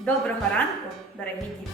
Доброго ранку, дорогі діти!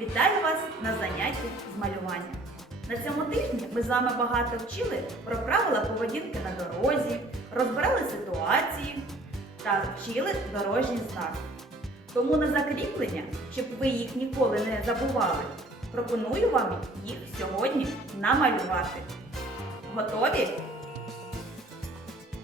Вітаю вас на занятті з малювання. На цьому тижні ми з вами багато вчили про правила поведінки на дорозі, розбирали ситуації та вчили дорожній знак. Тому на закріплення, щоб ви їх ніколи не забували, пропоную вам їх сьогодні намалювати. Готові?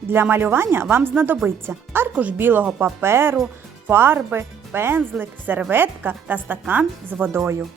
Для малювання вам знадобиться аркуш білого паперу, фарби, пензлик, серветка та стакан з водою.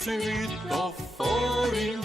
світлофорі,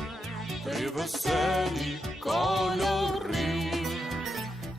три веселі кольори,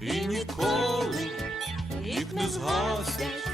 і ніколи їх не згасять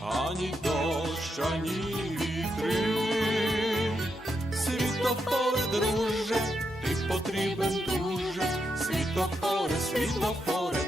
ані дощ, ані вітри. Світлофори, друже, ти потрібен дуже, світлофори, світлофори,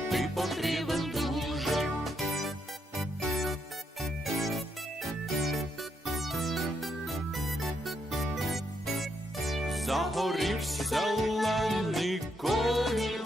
Загорівся зелений колір,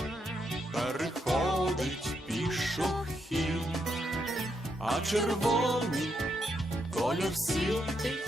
переходить пішохід, а червоний колір світить,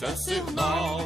це сигнал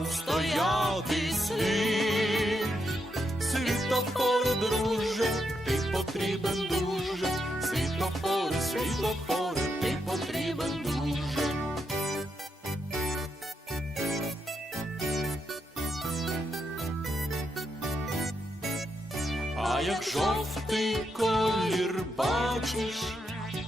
А як жовтий колір бачиш,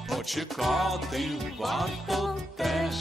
почекати варто теж.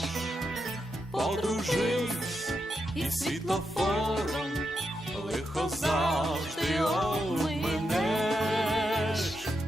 Подружись із світлофором, лихо завжди обминеш.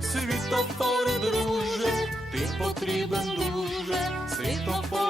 Світлофори, друже, ти потрібен дуже, світлофори,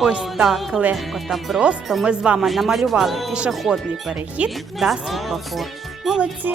Ось так легко та просто ми з вами намалювали пішохідний перехід та світлофор. Молодці!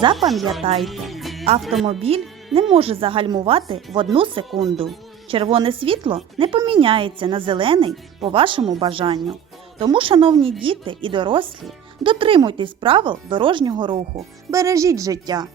Запам'ятайте, автомобіль не може загальмувати в одну секунду. Червоне світло не поміняється на зелений по вашому бажанню. Тому, шановні діти і дорослі, дотримуйтесь правил дорожнього руху, бережіть життя